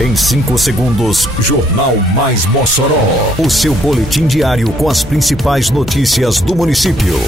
Em 5 segundos, Jornal Mais Mossoró. O seu boletim diário com as principais notícias do município.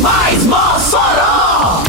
Mais Mossoró!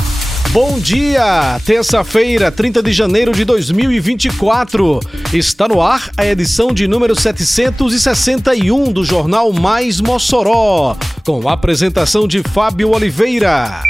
Bom dia! Terça-feira, 30 de janeiro de 2024. Está no ar a edição de número 761 do Jornal Mais Mossoró, com a apresentação de Fábio Oliveira.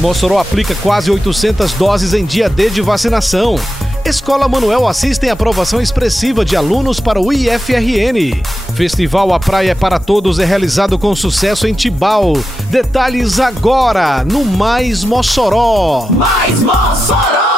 Mossoró aplica quase 800 doses em dia D de vacinação. Escola Manuel Assis tem aprovação expressiva de alunos para o IFRN. Festival A Praia é para Todos é realizado com sucesso em Tibau. Detalhes agora no Mais Mossoró. Mais Mossoró!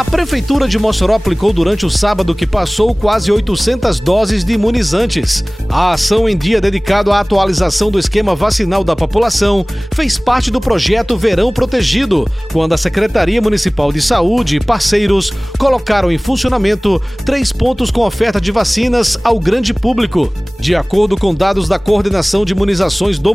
A Prefeitura de Mossoró aplicou durante o sábado que passou quase 800 doses de imunizantes. A ação em dia dedicado à atualização do esquema vacinal da população fez parte do projeto Verão Protegido, quando a Secretaria Municipal de Saúde e parceiros colocaram em funcionamento três pontos com oferta de vacinas ao grande público. De acordo com dados da Coordenação de Imunizações do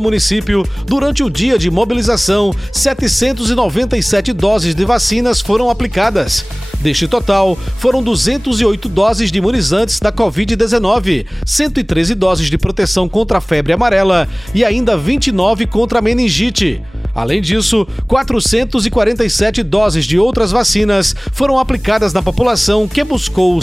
município, durante o dia de mobilização, 797 doses de vacinas foram aplicadas. Deste total, foram 208 doses de imunizantes da Covid-19, 113 doses de proteção contra a febre amarela e ainda 29 contra a meningite. Além disso, 447 doses de outras vacinas foram aplicadas na população que buscou o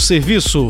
serviço.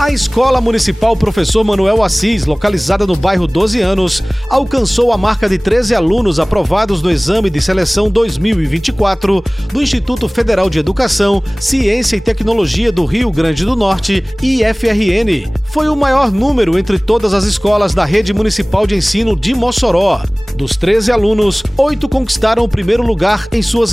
A Escola Municipal Professor Manuel Assis, localizada no bairro 12 anos, alcançou a marca de 13 alunos aprovados no exame de seleção 2024 do Instituto Federal de Educação, Ciência e Tecnologia do Rio Grande do Norte, IFRN. Foi o maior número entre todas as escolas da rede municipal de ensino de Mossoró. Dos 13 alunos, oito conquistaram o primeiro lugar em suas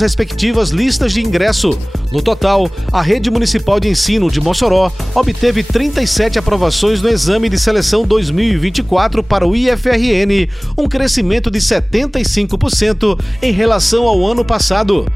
respectivas listas de ingresso. No total, a rede municipal de ensino de Mossoró obteve 37 aprovações no exame de seleção 2024 para o IFRN, um crescimento de 75% em relação ao ano passado.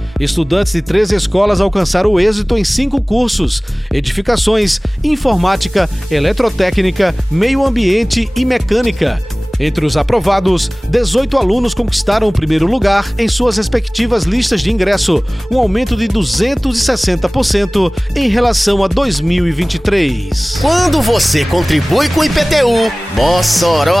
Estudantes de três escolas alcançaram o êxito em cinco cursos: edificações, informática, eletrotécnica, meio ambiente e mecânica. Entre os aprovados, 18 alunos conquistaram o primeiro lugar em suas respectivas listas de ingresso, um aumento de 260% em relação a 2023. Quando você contribui com o IPTU, Mossoró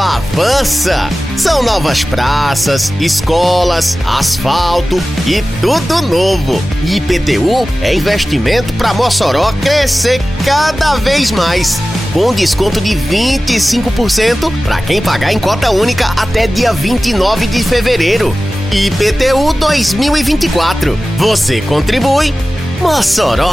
avança! São novas praças, escolas, asfalto e tudo novo. IPTU é investimento para Mossoró crescer cada vez mais com desconto de 25% para quem pagar em cota única até dia 29 de fevereiro. IPTU 2024. Você contribui, Mossoró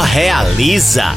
realiza.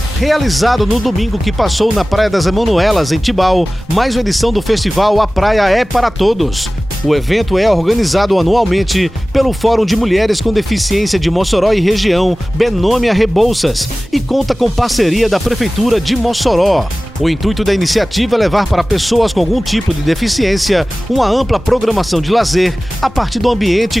Realizado no domingo que passou na Praia das Emanuelas, em Tibau, mais uma edição do festival A Praia é para Todos. O evento é organizado anualmente pelo Fórum de Mulheres com Deficiência de Mossoró e Região, Benômia Rebouças, e conta com parceria da Prefeitura de Mossoró. O intuito da iniciativa é levar para pessoas com algum tipo de deficiência uma ampla programação de lazer a partir do ambiente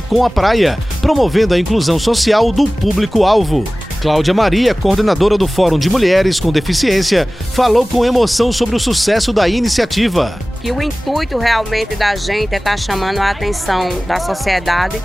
com a praia, promovendo a inclusão social do público-alvo. Cláudia Maria, coordenadora do Fórum de Mulheres com Deficiência, falou com emoção sobre o sucesso da iniciativa. Que o intuito realmente da gente é estar tá chamando a atenção da sociedade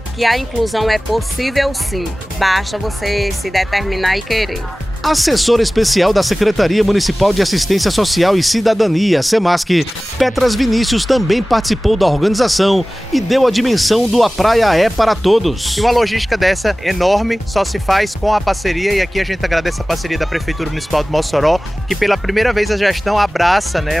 que a inclusão é possível sim, basta você se determinar e querer. Assessora especial da Secretaria Municipal de Assistência Social e Cidadania, SEMASC, Petras Vinícius também participou da organização e deu a dimensão do A Praia é para Todos. E uma logística dessa enorme só se faz com a parceria, e aqui a gente agradece a parceria da Prefeitura Municipal de Mossoró, que pela primeira vez a gestão abraça né,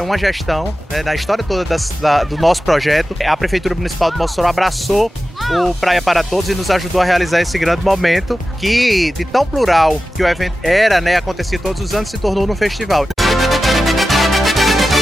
uma gestão né, na história toda das, da, do nosso projeto. A Prefeitura Municipal de Mossoró abraçou o Praia para Todos e nos ajudou a realizar esse grande momento que, de tão plural que o evento era, né, acontecia todos os anos, se tornou no festival.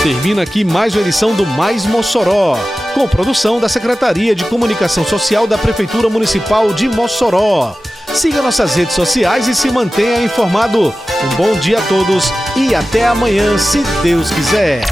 Termina aqui mais uma edição do Mais Mossoró, com produção da Secretaria de Comunicação Social da Prefeitura Municipal de Mossoró. Siga nossas redes sociais e se mantenha informado. Um bom dia a todos e até amanhã, se Deus quiser.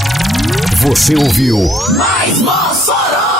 Você ouviu Mais Mossoró!